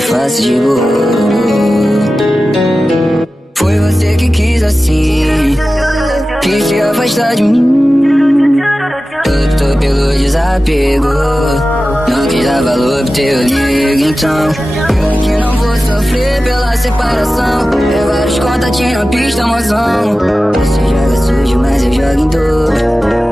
faço de boa. Foi você que quis assim, quis se afastar de mim. Optou pelo desapego, não quis dar valor pro teu amigo, então. Que não vou sofrer pela separação. É vários contatinhos, pista, mozão. Você joga sujo, mas eu jogo em dor.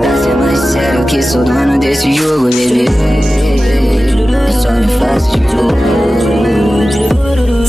Pra ser mais sério, que sou dono desse jogo,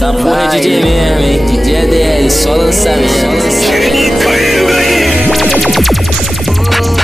Essa porra é DJ mesmo, hein? DJ ADL, só lançamento.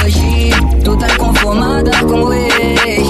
Hoje tu tá conformada com o ex.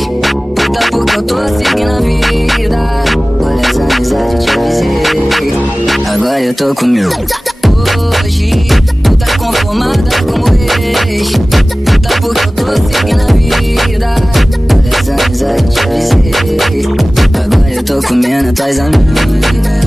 Puta porque eu tô seguindo a vida. Olha essa amizade, te avisei. Agora eu tô com meu Hoje tu tá conformada com o ex. Puta porque eu tô seguindo a vida. Olha essa amizade, te avisei. Agora eu tô comendo tuas amigas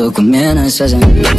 tô comendo essas amigas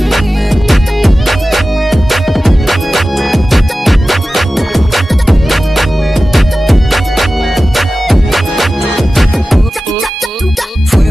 Foi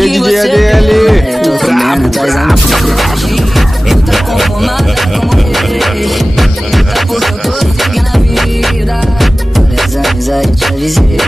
E aí, DJ ADL? Eu tô comendo tuas amigas Tu tá conformada com o ex Puta porque eu tô seguindo a vida. Olha as amizades, te avisei.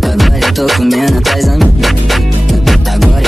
Agora eu tô comendo tuas amigas Agora